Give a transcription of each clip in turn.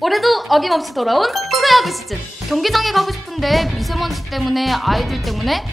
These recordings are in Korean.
올해도 어김없이 돌아온 프로야구 시즌. 경기장에 가고 싶은데 미세먼지 때문에 아이들 때문에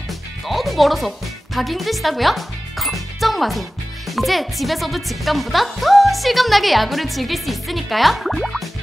너무 멀어서 가기 힘드시다고요? 걱정 마세요. 이제 집에서도 직감보다 더 실감나게 야구를 즐길 수 있으니까요.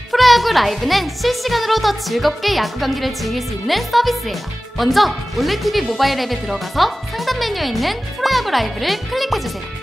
프로야구 라이브는 실시간으로 더 즐겁게 야구 경기를 즐길 수 있는 서비스예요. 먼저 올레TV 모바일 앱에 들어가서 상단 메뉴에 있는 프로야구 라이브를 클릭해주세요.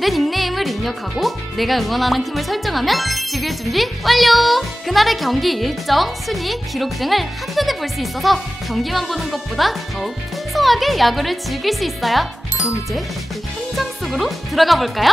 내 닉네임을 입력하고 내가 응원하는 팀을 설정하면 즐길 준비 완료! 그날의 경기 일정, 순위, 기록 등을 한눈에 볼 수 있어서 경기만 보는 것보다 더욱 풍성하게 야구를 즐길 수 있어요. 그럼 이제 그 현장 속으로 들어가 볼까요?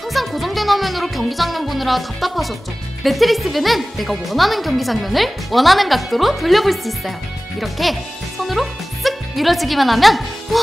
항상 고정된 화면으로 경기 장면 보느라 답답하셨죠? Matrix View는 내가 원하는 경기 장면을 원하는 각도로 돌려볼 수 있어요. 이렇게 손으로 쓱 밀어주기만 하면 와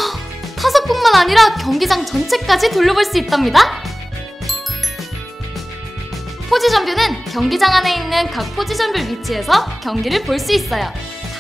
타석뿐만 아니라 경기장 전체까지 돌려볼 수 있답니다. 포지션 view는 경기장 안에 있는 각 포지션별 위치에서 경기를 볼 수 있어요.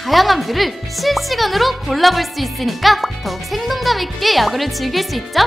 다양한 view를 실시간으로 골라볼 수 있으니까 더욱 생동감 있게 야구를 즐길 수 있죠.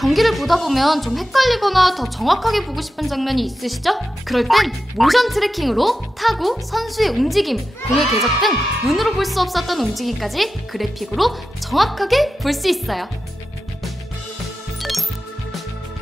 경기를 보다 보면 좀 헷갈리거나 더 정확하게 보고 싶은 장면이 있으시죠? 그럴 땐 motion tracking으로 타구, 선수의 움직임, 공의 궤적 등 눈으로 볼 수 없었던 움직임까지 그래픽으로 정확하게 볼 수 있어요.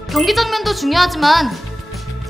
경기 장면도 중요하지만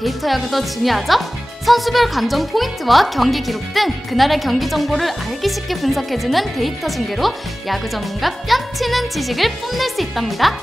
데이터 야구 도 중요하죠? 선수별 관전 포인트와 경기 기록 등 그날의 경기 정보를 알기 쉽게 분석해주는 데이터 중계로 야구 전문가 뺨치는 지식을 뽐낼 수 있답니다.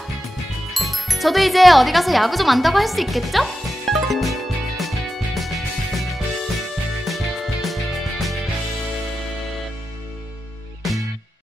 저도 이제 어디 가서 야구 좀 안다고 할 수 있겠죠?